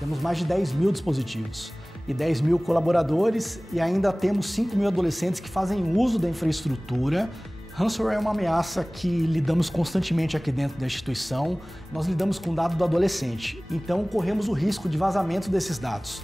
Temos mais de 10 mil dispositivos e 10 mil colaboradores e ainda temos 5 mil adolescentes que fazem uso da infraestrutura. Ransomware é uma ameaça que lidamos constantemente aqui dentro da instituição. Nós lidamos com dados do adolescente, então corremos o risco de vazamento desses dados.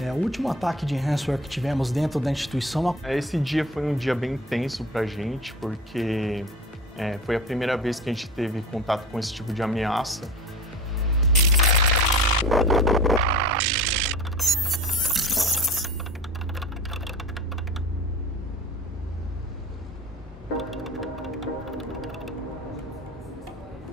É, o último ataque de ransomware que tivemos dentro da instituição. Esse dia foi um dia bem tenso para a gente, porque é, foi a primeira vez que a gente teve contato com esse tipo de ameaça.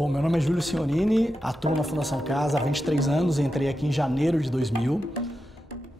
Bom, meu nome é Júlio Sionini, atuo na Fundação Casa há 23 anos, entrei aqui em janeiro de 2000.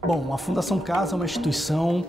Bom, a Fundação Casa é uma instituição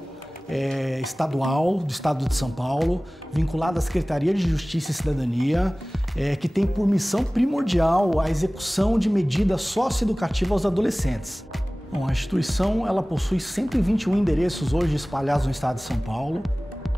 é, estadual do estado de São Paulo, vinculada à Secretaria de Justiça e Cidadania, é, que tem por missão primordial a execução de medidas socioeducativas aos adolescentes. Bom, a instituição ela possui 121 endereços hoje espalhados no estado de São Paulo.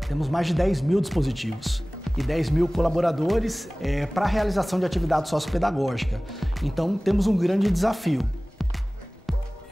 Temos mais de 10 mil dispositivos e 10 mil colaboradores é, para a realização de atividade sociopedagógica. Então temos um grande desafio.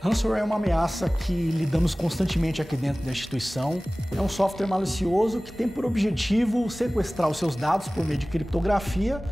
Ransomware é uma ameaça que lidamos constantemente aqui dentro da instituição. É um software malicioso que tem por objetivo sequestrar os seus dados por meio de criptografia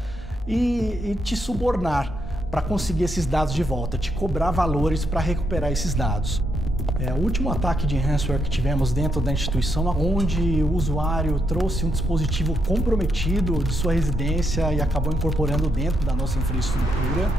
e, e te subornar para conseguir esses dados de volta, te cobrar valores para recuperar esses dados. É, o último ataque de ransomware que tivemos dentro da instituição, onde o usuário trouxe um dispositivo comprometido de sua residência e acabou incorporando dentro da nossa infraestrutura,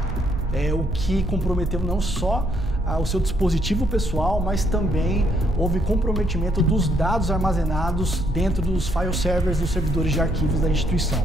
é, o que comprometeu não só ah, o seu dispositivo pessoal, mas também houve comprometimento dos dados armazenados dentro dos file servers dos servidores de arquivos da instituição.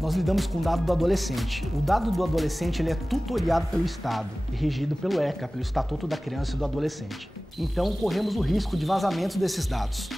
Nós lidamos com o dado do adolescente. O dado do adolescente ele é tutoriado pelo Estado e regido pelo ECA, pelo Estatuto da Criança e do Adolescente. Então, corremos o risco de vazamento desses dados.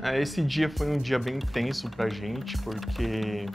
É, esse dia foi um dia bem tenso para a gente, porque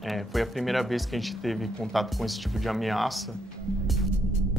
é, foi a primeira vez que a gente teve contato com esse tipo de ameaça.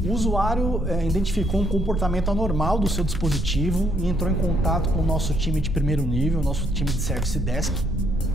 O usuário é, identificou um comportamento anormal do seu dispositivo e entrou em contato com o nosso time de primeiro nível, nosso time de Service Desk,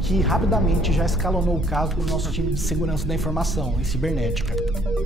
que rapidamente já escalonou o caso para o nosso time de segurança da informação em cibernética,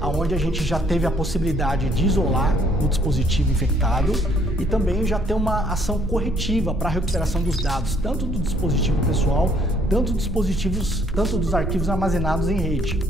aonde a gente já teve a possibilidade de isolar o dispositivo infectado e também já ter uma ação corretiva para a recuperação dos dados, tanto do dispositivo pessoal, tanto dos dispositivos, tanto dos arquivos armazenados em rede.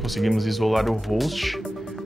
Conseguimos isolar o host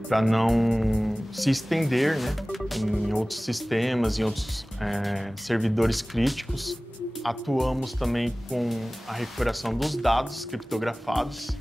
para não se estender né, em outros sistemas, em outros é, servidores críticos atuamos também com a recuperação dos dados criptografados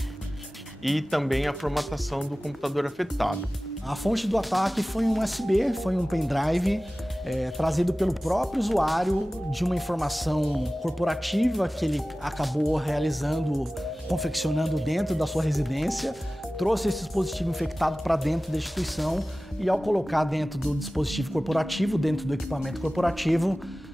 e também a formatação do computador afetado. A fonte do ataque foi um USB, foi um pendrive é, trazido pelo próprio usuário de uma informação corporativa que ele acabou realizando, confeccionando dentro da sua residência, trouxe esse dispositivo infectado para dentro da instituição e ao colocar dentro do dispositivo corporativo, dentro do equipamento corporativo,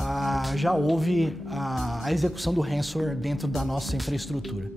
ah, já houve a, a execução do ransomware dentro da nossa infraestrutura.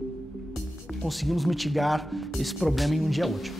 Conseguimos mitigar esse problema em um dia útil.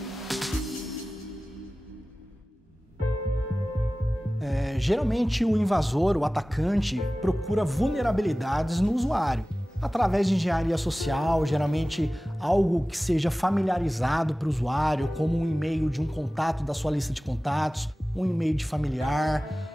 É, geralmente o invasor, o atacante, procura vulnerabilidades no usuário através de engenharia social, geralmente algo que seja familiarizado para o usuário, como um e-mail de um contato da sua lista de contatos, um e-mail de familiar,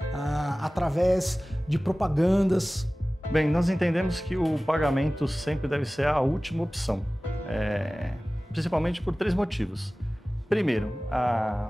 através de propagandas. Bem, nós entendemos que o pagamento sempre deve ser a última opção, é, principalmente por três motivos. Primeiro, a,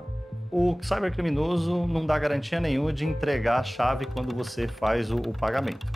o cybercriminoso não dá garantia nenhuma de entregar a chave quando você faz o, o pagamento.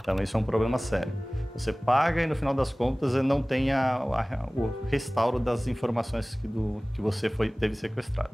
Então, isso é um problema sério. Você paga e no final das contas não tem a, a, o restauro das informações que, do, que você foi, teve sequestrado.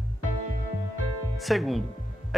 Segundo,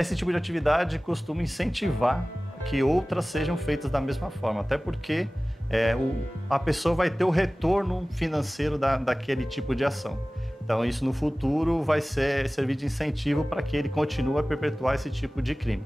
esse tipo de atividade costuma incentivar que outras sejam feitas da mesma forma, até porque é, o, a pessoa vai ter o retorno financeiro da, daquele tipo de ação. Então, isso no futuro vai ser, servir de incentivo para que ele continue a perpetuar esse tipo de crime.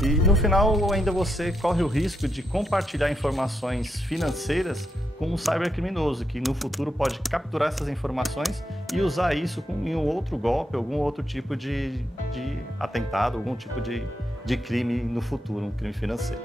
E no final, ainda você corre o risco de compartilhar informações financeiras com um cybercriminoso, que no futuro pode capturar essas informações e usar isso em um outro golpe, algum outro tipo de, de atentado, algum tipo de, de crime no futuro, um crime financeiro.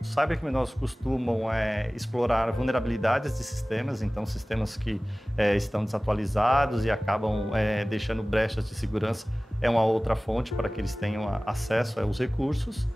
cybercriminosos costumam é, explorar vulnerabilidades de sistemas, então sistemas que é, estão desatualizados e acabam é, deixando brechas de segurança é uma outra fonte para que eles tenham acesso aos recursos.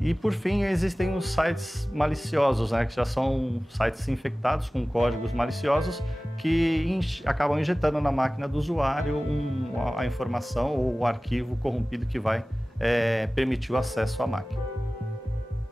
E por fim, existem os sites maliciosos, né, que já são sites infectados com códigos maliciosos que acabam injetando na máquina do usuário um, a informação ou o arquivo corrompido que vai é, permitir o acesso à máquina.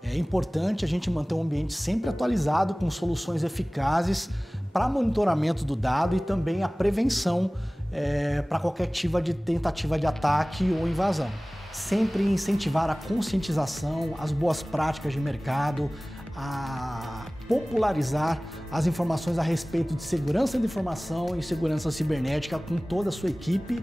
É importante a gente manter um ambiente sempre atualizado com soluções eficazes para monitoramento do dado e também a prevenção é, para qualquer tipo de tentativa de ataque ou invasão sempre incentivar a conscientização, as boas práticas de mercado, a popularizar as informações a respeito de segurança da informação e segurança cibernética com toda a sua equipe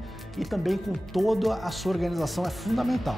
e também com toda a sua organização é fundamental.